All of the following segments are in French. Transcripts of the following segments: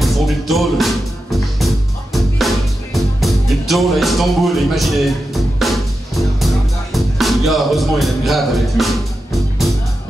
au fond d'une tôle. Une tôle à Istanbul, imaginez. Le gars, heureusement, il aime gratte avec lui.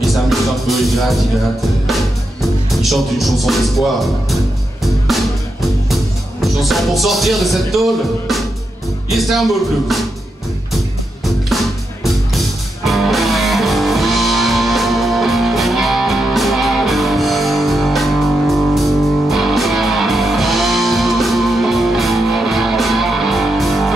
Il s'amuse un peu, il gratte, il gratte. Il chante une chanson d'espoir. Une chanson pour sortir de cette tôle. Istanbul Blues.